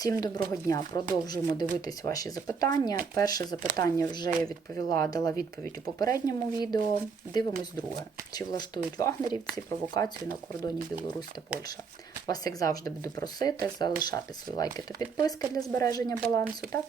Всім доброго дня. Продовжуємо дивитись ваші запитання. Перше запитання вже я відповіла, дала відповідь у попередньому відео. Дивимось друге. Чи влаштують вагнерівці провокацію на кордоні Білорусь та Польща? Вас, як завжди, буду просити залишати свої лайки та підписки для збереження балансу. Так?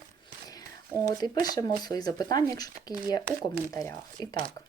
От, І пишемо свої запитання, якщо такі є, у коментарях. І так.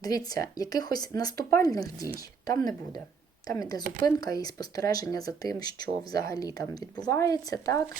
Дивіться, якихось наступальних дій там не буде. Там іде зупинка і спостереження за тим, що взагалі там відбувається. так.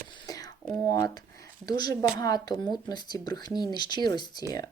От. Дуже багато мутності, брехні, нещирості е,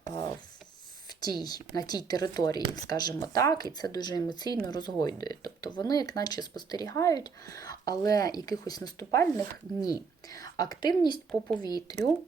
в тій, на тій території, скажімо так, і це дуже емоційно розгойдує. Тобто вони, як наче спостерігають, але якихось наступальних ні. Активність по повітрю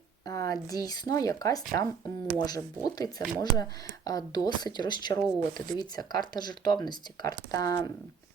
дійсно якась там може бути, це може досить розчаровувати. Дивіться, карта жертовності, карта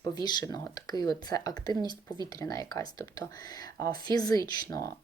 повішеного, такий от, це активність повітряна якась, тобто фізично,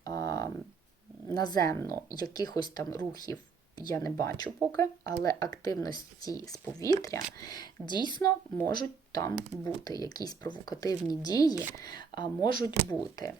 наземно якихось там рухів. Я не бачу поки, але активності з повітря дійсно можуть там бути. Якісь провокативні дії можуть бути.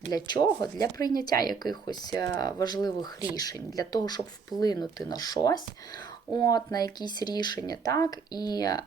Для чого? Для прийняття якихось е, важливих рішень, для того, щоб вплинути на щось, от, на якісь рішення, так, і е,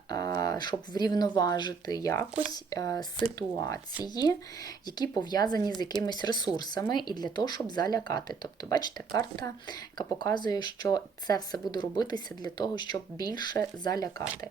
щоб врівноважити якось е, ситуації, які пов'язані з якимись ресурсами, і для того, щоб залякати. Тобто, бачите, карта, яка показує, що це все буде робитися для того, щоб більше залякати.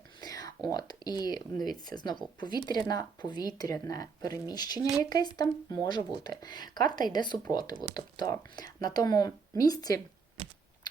От, І дивіться, знову повітряна, повітряне переміщення якесь там може бути. Карта йде супротиву. Тобто на тому місці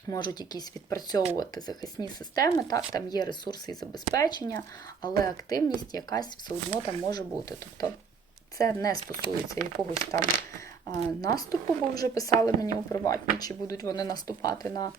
можуть якісь відпрацьовувати захисні системи, так, там є ресурси і забезпечення, але активність якась все одно там може бути. Тобто це не стосується якогось там наступу, бо вже писали мені у приватні, чи будуть вони наступати на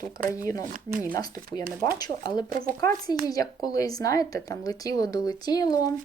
ту країну. Ні, наступу я не бачу, але провокації, як колись, знаєте, там летіло, долетіло,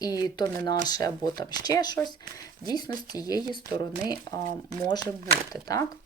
і то не наше, або там ще щось, дійсно з тієї сторони а, може бути, так?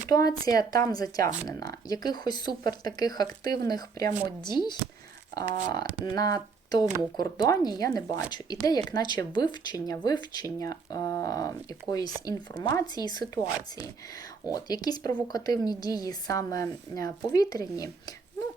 Ситуація там затягнена. Якихось супер таких активних прямо дій на тому кордоні я не бачу. Іде, як наче вивчення, вивчення е, якоїсь інформації, ситуації. От, Якісь провокативні дії, саме повітряні,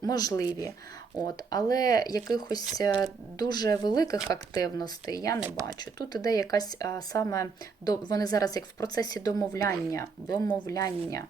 можливі. От, Але якихось е, дуже великих активностей я не бачу. Тут іде якась а, саме, вони зараз як в процесі домовляння. домовляння.